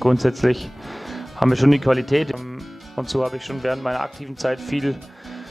Grundsätzlich haben wir schon die Qualität und so habe ich schon während meiner aktiven Zeit viel,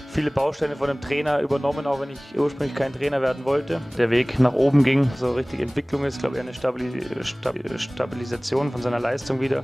viele Bausteine von einem Trainer übernommen, auch wenn ich ursprünglich kein Trainer werden wollte. Der Weg nach oben ging, so richtig Entwicklung ist, glaube ich, eine Stabilisation von seiner Leistung wieder.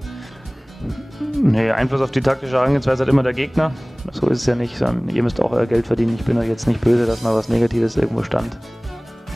Nee, Einfluss auf die taktische Herangehensweise hat immer der Gegner. So ist es ja nicht, sondern ihr müsst auch euer Geld verdienen. Ich bin euch jetzt nicht böse, dass mal was Negatives irgendwo stand.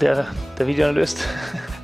Der, der Videoanalyst,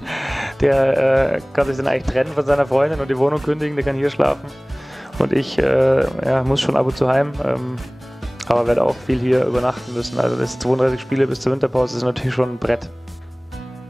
der äh, kann sich dann eigentlich trennen von seiner Freundin und die Wohnung kündigen, der kann hier schlafen. Und ich äh, ja, muss schon ab und zu heim, ähm, aber werde auch viel hier übernachten müssen. Also das 32 Spiele bis zur Winterpause ist natürlich schon ein Brett.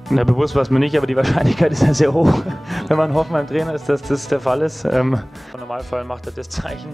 Na, bewusst war es mir nicht, aber die Wahrscheinlichkeit ist ja sehr hoch, wenn man Hoffenheim-Trainer ist, dass das der Fall ist. Ähm, Im Normalfall macht er das Zeichen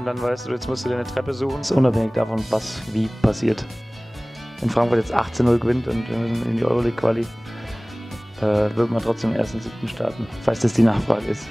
und dann weißt du, jetzt musst du dir eine Treppe suchen, unabhängig davon, was wie passiert. Wenn Frankfurt jetzt 18-0 gewinnt und wir müssen in die Euroleague-Quali, äh, wird man trotzdem ersten siebten starten, falls das die Nachfrage ist.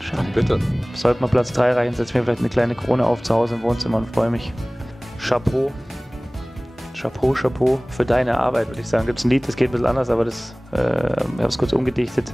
Schade. Bitte. Sollte man Platz 3 reichen, setze ich mir vielleicht eine kleine Krone auf zu Hause im Wohnzimmer und freue mich. Chapeau. Chapeau, Chapeau für deine Arbeit, würde ich sagen. Gibt es ein Lied, das geht ein bisschen anders, aber das, äh, ich habe es kurz umgedichtet.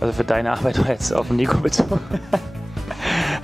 Also für deine Arbeit war jetzt auf den Nico bezogen.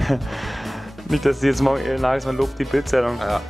Nicht, dass sie jetzt morgen äh, Nagelsmann lobt die Bildzeitung. Ja.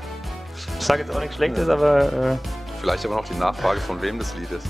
Ich sage jetzt auch nichts Schlechtes, ja. aber. Äh, Vielleicht aber noch die Nachfrage, von wem das Lied ist.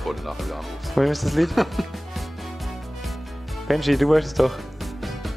Bevor du nachher wieder anrufst. Von wem ist das Lied? Benji, du weißt es doch.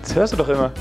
Das hörst du doch immer.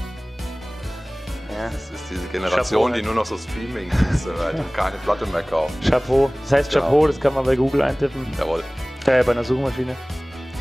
Ja. Das ist diese Generation, Chapeau, die nur noch so Streaming ist und keine Platte mehr kauft. Chapeau. Das heißt genau. Chapeau, das kann man bei Google eintippen. Jawohl. Äh, bei einer Suchmaschine.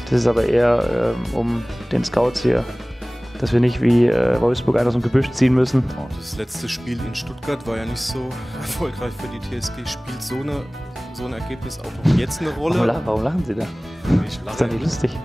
Das ist aber eher ähm, um den Scouts hier, dass wir nicht wie äh, Wolfsburg einer aus dem Gebüsch ziehen müssen. Oh, das letzte Spiel in Stuttgart war ja nicht so erfolgreich für die TSG. Spielt so, eine, so ein Ergebnis auch jetzt eine Rolle? Warum, lachen, warum lachen Sie da? Ich lache. ist doch nicht lustig.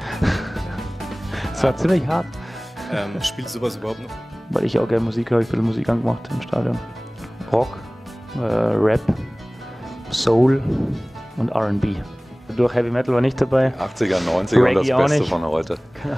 Das war ziemlich hart. Ähm, spielt sowas überhaupt noch? Weil ich auch gerne Musik höre, ich bisschen Musik angemacht im Stadion. Rock, äh, Rap, Soul und RB. Durch Heavy Metal war nicht dabei. 80er, 90er Reggae und das Beste von heute. Genau.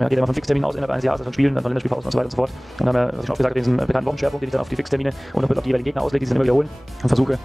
Ja, geht immer von Fixterminen aus innerhalb eines Jahres, von Spielen, dann von Länderspielpausen und so weiter und so fort. Und dann haben wir, was ich schon oft gesagt habe, diesen bekannten Wochenschwerpunkt, den ich dann auf die Fixtermine und auf die jeweiligen Gegner auslege, die sie dann immer wiederholen und versuche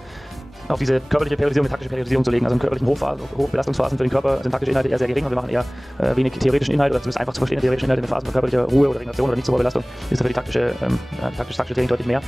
auf diese körperliche Periodisierung, die taktische Periodisierung zu legen. Also in körperlichen Hochbelastungsphasen für den Körper sind taktische Inhalte eher sehr gering und wir machen eher äh, wenig theoretischen Inhalt oder zumindest einfach zu verstehen theoretischen Inhalte in den Phasen von körperlicher Ruhe oder Regeneration oder nicht so hoher Belastung. Ist dafür die taktische, ähm, taktisch, taktische Training deutlich mehr.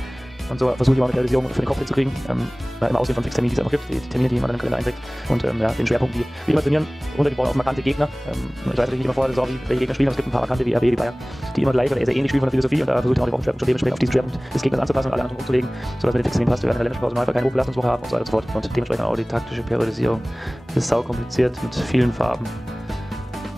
Und so versuche ich mal eine Periodisierung für den Kopf hinzukriegen. Ähm, immer ausgehend von Fixterminen, die es einfach gibt, die Termine, die man den Kalender einträgt. Und ähm, ja, den Schwerpunkt, wie wir immer trainieren, runtergebrochen auf markante Gegner. Ähm, ich weiß natürlich nicht immer vorher, so, wie welche Gegner spielen, aber es gibt ein paar markante wie RB, wie Bayern, die immer gleich oder sehr ähnlich spielen von der Philosophie und da versuche ich auch den Wochenschwerpunkt schon dementsprechend auf diesen Schwerpunkt des Gegners anzupassen und alle anderen umzulegen, sodass wir den Fixtermin passt. Wir werden in der Länderspielpause mal keine Hochbelastungswoche haben und so weiter und so fort. Und dementsprechend auch die taktische Periodisierung. Das ist sau kompliziert mit vielen Farben.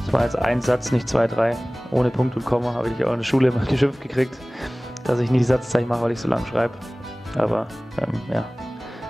Das war jetzt ein Satz, nicht zwei, drei. Ohne Punkt und Komma habe ich auch in der Schule immer geschimpft gekriegt, dass ich nie Satzzeichen mache, weil ich so lang schreibe. Aber ähm, ja,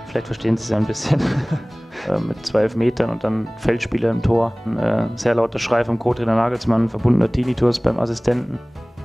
vielleicht verstehen Sie es ja ein bisschen. äh, mit zwölf Metern und dann Feldspieler im Tor. Ein äh, sehr lauter Schrei vom Co-Trainer Nagelsmann, verbundener Tinnitus beim Assistenten.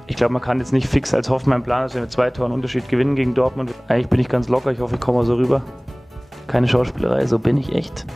Ich glaube, man kann jetzt nicht fix als Hoffenheim planen, dass wir mit zwei Toren Unterschied gewinnen gegen Dortmund. Eigentlich bin ich ganz locker, ich hoffe, ich komme so rüber. Keine Schauspielerei, so bin ich echt.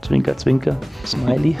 Zwinker, zwinker, Smiley.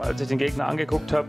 Als ich den Gegner angeguckt habe,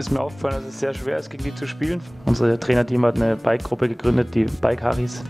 ist mir aufgefallen, dass es sehr schwer ist, gegen die zu spielen. Unser Trainerteam hat eine Bike-Gruppe gegründet, die Bike Harrys.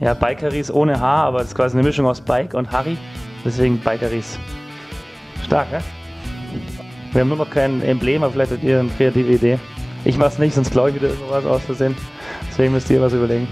Ja, Bike Harrys ohne H, aber es ist quasi eine Mischung aus Bike und Harry. Deswegen Bike Harrys. Stark, ne? Wir haben nur noch kein Emblem, aber vielleicht habt ihr eine kreative Idee. Ich mach's nicht, sonst klaue ich wieder irgendwas aus Versehen. Deswegen müsst ihr was überlegen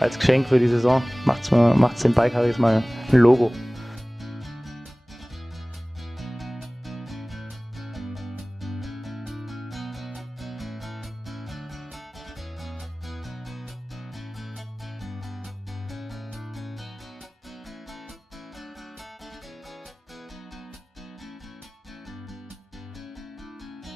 als Geschenk für die Saison macht es den Bike Harrys mal ein Logo.